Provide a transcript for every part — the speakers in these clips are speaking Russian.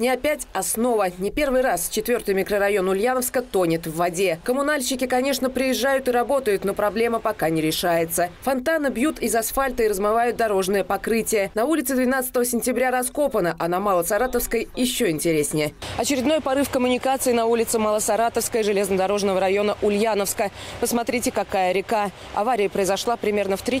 Не опять, а снова. Не первый раз четвертый микрорайон Ульяновска тонет в воде. Коммунальщики, конечно, приезжают и работают, но проблема пока не решается. Фонтаны бьют из асфальта и размывают дорожное покрытие. На улице 12 сентября раскопано, а на Малосаратовской еще интереснее. Очередной порыв коммуникации на улице Малосаратовской железнодорожного района Ульяновска. Посмотрите, какая река. Авария произошла примерно в 3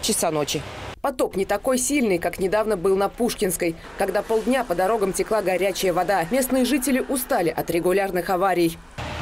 часа ночи. Поток не такой сильный, как недавно был на Пушкинской, когда полдня по дорогам текла горячая вода. Местные жители устали от регулярных аварий.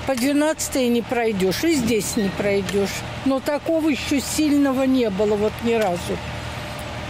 По 12 не пройдешь, и здесь не пройдешь. Но такого еще сильного не было вот ни разу.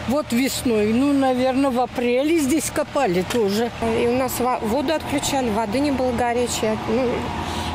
Вот весной, ну, наверное, в апреле здесь копали тоже. И у нас воду отключали, воды не было горячей. Ну,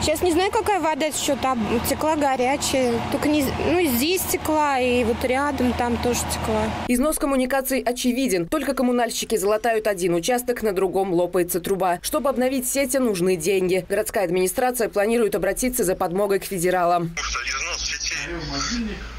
Сейчас не знаю, какая вода еще там текла горячая. Только не, ну, здесь текла, и вот рядом там тоже текла. Износ коммуникаций очевиден. Только коммунальщики залатают один участок, на другом лопается труба. Чтобы обновить сети, нужны деньги. Городская администрация планирует обратиться за подмогой к федералам. Износ сетей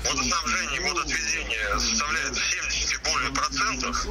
водоснабжения и водоотведения составляет 70 и более процентов.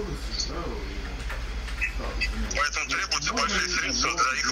Поэтому требуются большие средства для их.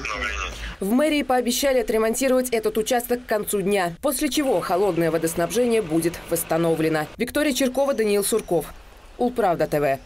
В мэрии пообещали отремонтировать этот участок к концу дня, после чего холодное водоснабжение будет восстановлено. Виктория Черкова, Даниил Сурков. Улправда ТВ.